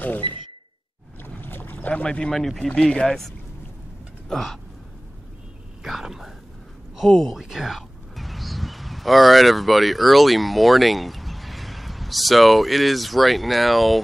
Holy That might be my new PB, guys. Ugh. Got him. Holy cow. All right, everybody, early morning. So it is right now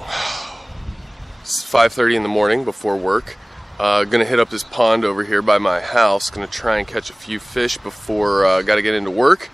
5.30 in the morning before work. Uh, gonna hit up this pond over here by my house. Gonna try and catch a few fish before uh, gotta get into work.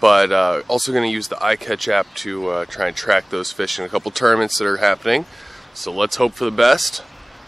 But uh, also gonna use the iCatch app to uh, try and track those fish in a couple tournaments that are happening. So let's hope for the best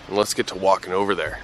and let's get to walking over there.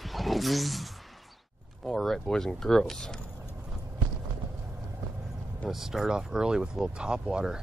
All right, boys and girls. I'm gonna start off early with a little top water.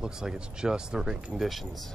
Looks like it's just the right conditions.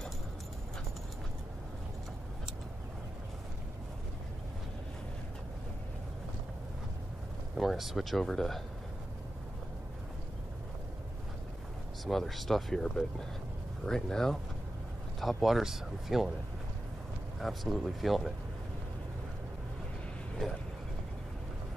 Then we're gonna switch over to some other stuff here, but right now, top waters, I'm feeling it. Absolutely feeling it. Yeah.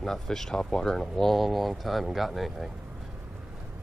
Not fished top water in a long, long time and gotten anything.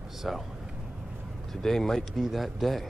So, today might be that day.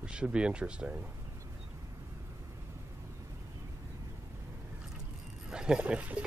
Which should be interesting.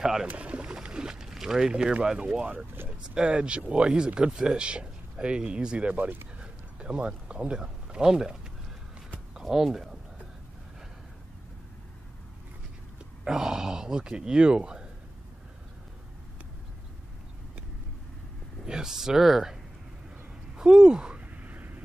Got him. Right here by the water. Edge. Boy, he's a good fish. Hey, easy there, buddy. Come on, calm down. Calm down. Calm down. Oh, look at you. Yes, sir. Whew.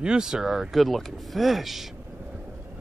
You, sir, are a good looking fish.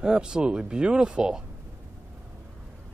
Absolutely beautiful.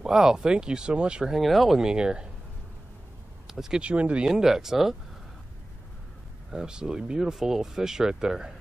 Wow, thank you so much for hanging out with me here. Let's get you into the index, huh? Absolutely beautiful little fish right there.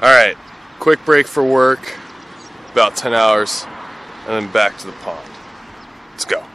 All right, quick break for work, about 10 hours, and then back to the pond. Let's go.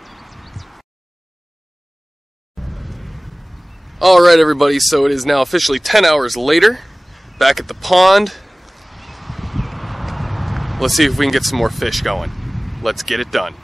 All right, everybody, so it is now officially 10 hours later, back at the pond. Let's see if we can get some more fish going. Let's get it done.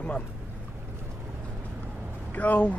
Come on. Go.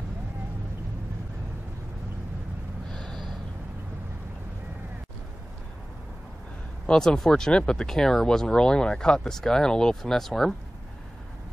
Well, it's unfortunate, but the camera wasn't rolling when I caught this guy on a little finesse worm.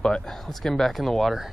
But let's get him back in the water.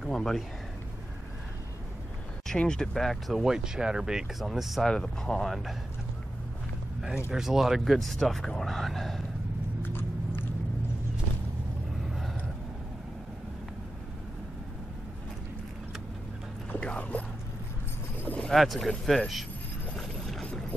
Come on, buddy. Changed it back to the white chatterbait because on this side of the pond, I think there's a lot of good stuff going on. Got him. That's a good fish.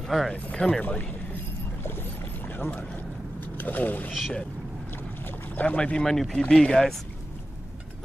All right, come here, buddy. Come on. Holy shit. That might be my new PB, guys.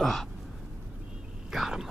Ugh. Got him.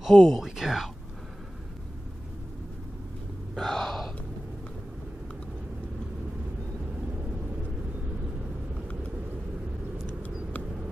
Holy cow. Ugh.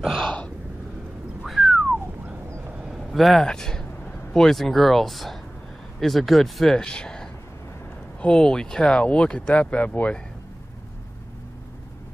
Ugh. That, boys and girls, is a good fish. Holy cow, look at that bad boy.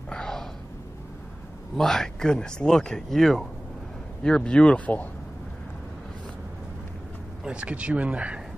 My goodness, look at you. You're beautiful. Let's get you in there.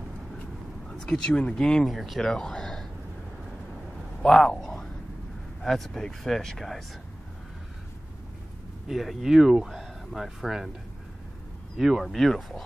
Let's get you in the game here, kiddo. Wow. That's a big fish, guys. Yeah, you, my friend, you are beautiful.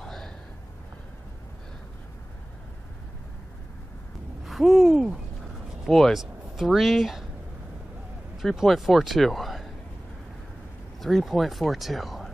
Whew. Boys, three, 3.42. 3.42.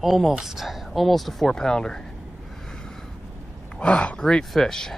Almost, almost a four pounder. Wow, great fish.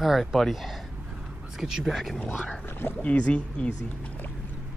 All right, buddy. Let's get you back in the water. Easy, easy.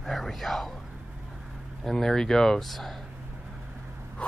There we go. And there he goes.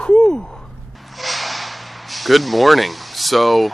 Whoo. Good morning. So,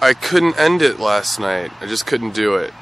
I couldn't end it last night. I just couldn't do it.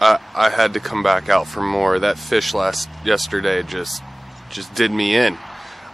I, I had to come back out for more. That fish last yesterday just just did me in.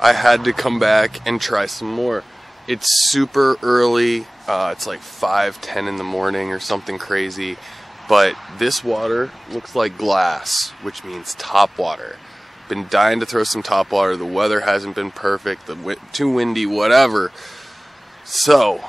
I had to come back and try some more. It's super early. Uh, it's like 5, 10 in the morning or something crazy. But this water looks like glass, which means top water. Been dying to throw some top water. The weather hasn't been perfect. The too windy, whatever. So,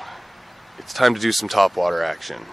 it's time to do some top water action.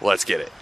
Let's get it.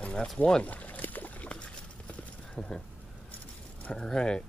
And that's one. All right.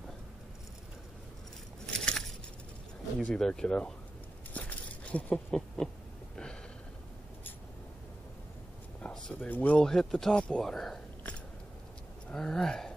Easy there, kiddo. so they will hit the top water. All right.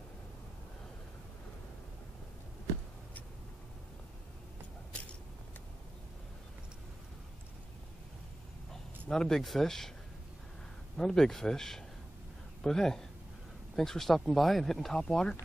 Not a big fish. Not a big fish. But hey, thanks for stopping by and hitting top water.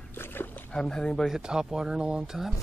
Haven't had anybody hit top water in a long time.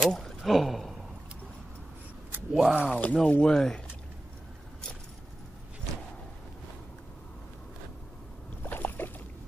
Hello. Oh. Wow, no way.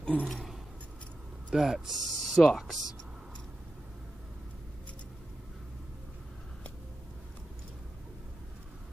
Mm. That sucks.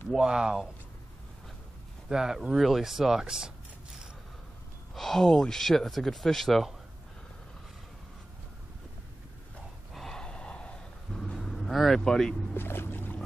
Wow. That really sucks. Holy shit, that's a good fish though. All right, buddy.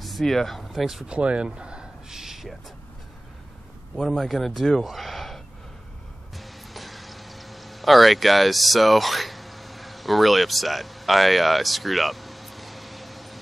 See ya. Thanks for playing. Shit. What am I gonna do? All right, guys. So I'm really upset. I uh, screwed up.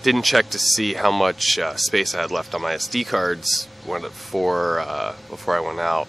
Didn't check to see how much uh, space I had left on my SD cards when before uh, before I went out,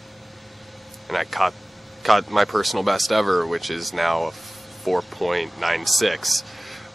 and I caught caught my personal best ever, which is now a 4.96.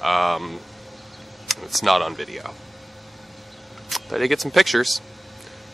Um, it's not on video, but I did get some pictures.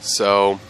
So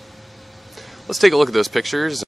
let's take a look at those pictures.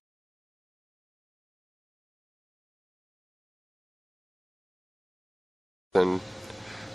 And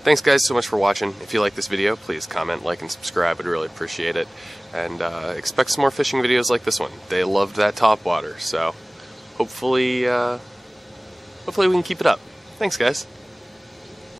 thanks guys so much for watching. If you like this video, please comment, like, and subscribe. I'd really appreciate it. And uh, expect some more fishing videos like this one. They loved that top water, so hopefully, uh, hopefully we can keep it up. Thanks guys.